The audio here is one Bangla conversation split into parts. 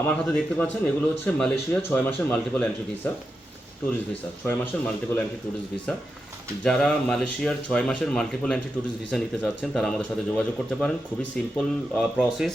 আমার হাতে দেখতে পাচ্ছেন, এগুলো হচ্ছে মালয়েশিয়া ছয় মাসের multiple entry visa tourist visa ছয় মাসের মাল্টিপল এন্ট্রি ট্যুরিস্ট ভিসা যারা মালয়েশিয়ার ছয় মাসের মাল্টিপল এন্ট্রি ট্যুরিস্ট ভিসা নিতে চাচ্ছেন তারা আমাদের সাথে যোগাযোগ করতে পারেন। খুবই সিম্পল প্রসেস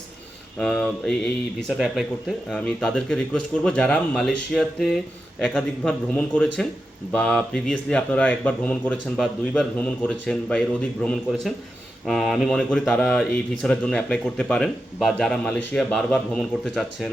এই এই ভিসাটা অ্যাপ্লাই করতে। আমি তাদেরকে রিকোয়েস্ট করব, যারা মালয়েশিয়াতে একাধিকবার ভ্রমণ করেছেন বা প্রিভিয়াসলি আপনারা একবার ভ্রমণ করেছেন বা দুইবার ভ্রমণ করেছেন বা এর অধিক ভ্রমণ করেছেন আমি মনে করি তারা এই ভিসাটার জন্য অ্যাপ্লাই করতে পারেন, বা যারা মালয়েশিয়া বারবার ভ্রমণ করতে চাচ্ছেন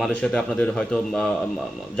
মালয়েশিয়াতে আপনাদের হয়তো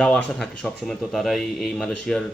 যাওয়া আসা থাকে সবসময়, তো তারাই এই মালয়েশিয়ার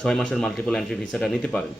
ছয় মাসের মাল্টিপল এন্ট্রি ভিসাটা নিতে পারেন।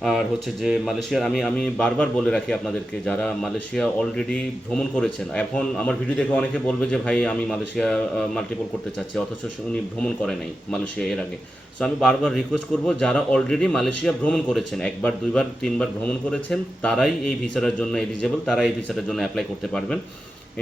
আর হচ্ছে যে মালয়েশিয়ার, আমি আমি বারবার বলে রাখি আপনাদেরকে, যারা মালয়েশিয়া অলরেডি ভ্রমণ করেছেন, এখন আমার ভিডিও দেখে অনেকে বলবে যে, ভাই, আমি মালয়েশিয়া মাল্টিপল করতে চাচ্ছি, অথচ উনি ভ্রমণ করে নাই মালয়েশিয়া এর আগে। সো আমি বারবার রিকোয়েস্ট করব, যারা অলরেডি মালয়েশিয়া ভ্রমণ করেছেন, একবার, দুইবার, তিনবার ভ্রমণ করেছেন, তারাই এই ভিসাটার জন্য এলিজেবল তারা এই ভিসাটার জন্য অ্যাপ্লাই করতে পারবেন।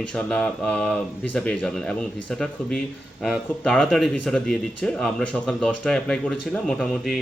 ইনশাল্লাহ ভিসা পেয়ে যাবেন এবং ভিসাটা খুবই খুব তাড়াতাড়ি ভিসাটা দিয়ে দিচ্ছে। আমরা সকাল দশটায় অ্যাপ্লাই করেছিলাম, মোটামুটি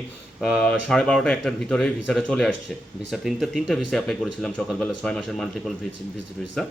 সাড়ে বারোটা একটার ভিতরে ভিসাটা চলে আসছে। ভিসা তিনটা তিনটা ভিসা অ্যাপ্লাই করেছিলাম সকালবেলা, ছয় মাসের মাল্টিপল ভিজিট ভিসা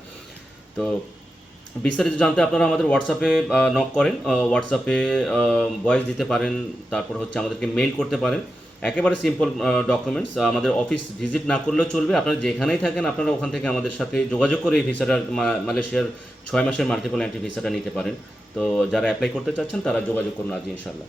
তো বিস্তারিত জানতে আপনারা আমাদের হোয়াটসঅ্যাপে নক করেন হোয়াটসঅ্যাপে ভয়েস দিতে পারেন, তারপর হচ্ছে আমাদেরকে মেইল করতে পারেন। একেবারে সিম্পল ডকুমেন্টস আমাদের অফিস ভিজিট না করলেও চলবে। আপনারা যেখানেই থাকেন, আপনারা ওখান থেকে আমাদের সাথে যোগাযোগ করে এই ভিসাটা মালয়েশিয়ার ছয় মাসের মাল্টিপল অ্যান্টি ভিসাটা নিতে পারেন। তো যারা অ্যাপ্লাই করতে চাচ্ছেন, তারা যোগাযোগ করুন আজ ইনশাল্লাহ